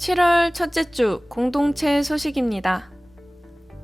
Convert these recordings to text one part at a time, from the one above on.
7월 첫째 주 공동체 소식입니다.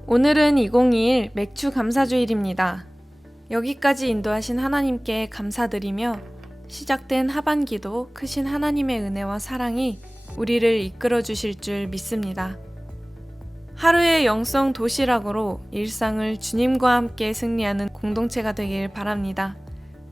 오늘은 2021 맥주 감사주일입니다. 여기까지 인도하신 하나님께 감사드리며 시작된 하반기도 크신 하나님의 은혜와 사랑이 우리를 이끌어 주실 줄 믿습니다. 하루의 영성 도시락으로 일상을 주님과 함께 승리하는 공동체가 되길 바랍니다.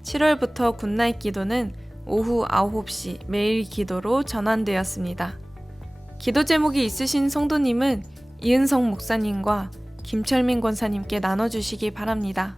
7월부터 굿나잇 기도는 오후 9시 매일 기도로 전환되었습니다. 기도 제목이 있으신 성도님은 이은성 목사님과 김철민 권사님께 나눠주시기 바랍니다.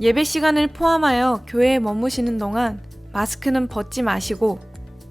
예배 시간을 포함하여 교회에 머무시는 동안 마스크는 벗지 마시고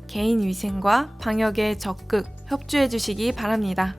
개인 위생과 방역에 적극 협조해 주시기 바랍니다.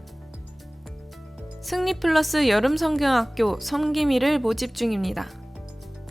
승리 플러스 여름 성경학교 섬기미를 모집 중입니다.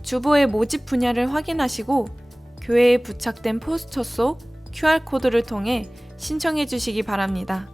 주보의 모집 분야를 확인하시고 교회에 부착된 포스터 속 QR코드를 통해 신청해 주시기 바랍니다.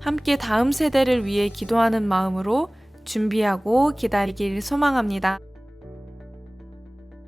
함께 다음 세대를 위해 기도하는 마음으로 준비하고 기다리길 소망합니다.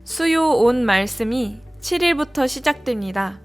수요 온 말씀이 7일부터 시작됩니다.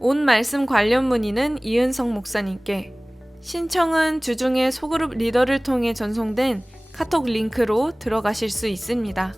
온 말씀 관련 문의는 이은성 목사님께 신청은 주중에 소그룹 리더를 통해 전송된 카톡 링크로 들어가실 수 있습니다.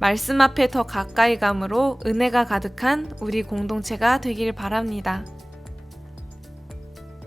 말씀 앞에 더 가까이 감으로 은혜가 가득한 우리 공동체가 되길 바랍니다.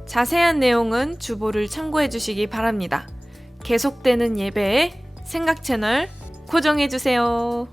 자세한 내용은 주보를 참고해 주시기 바랍니다. 계속되는 예배에 생각 채널 고정해 주세요.